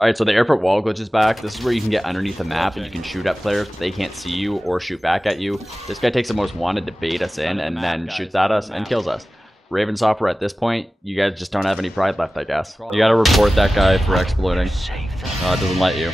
Alright, so the airport wall glitch is back. This is where you can get underneath the map and you can shoot at players, but they can't see you or shoot back at you. This guy takes the most wanted to bait us in and then shoots at us and kills us. Raven Software at this point, you guys just don't have any pride left, I guess. You gotta report that guy for exploiting. Uh, it doesn't let you.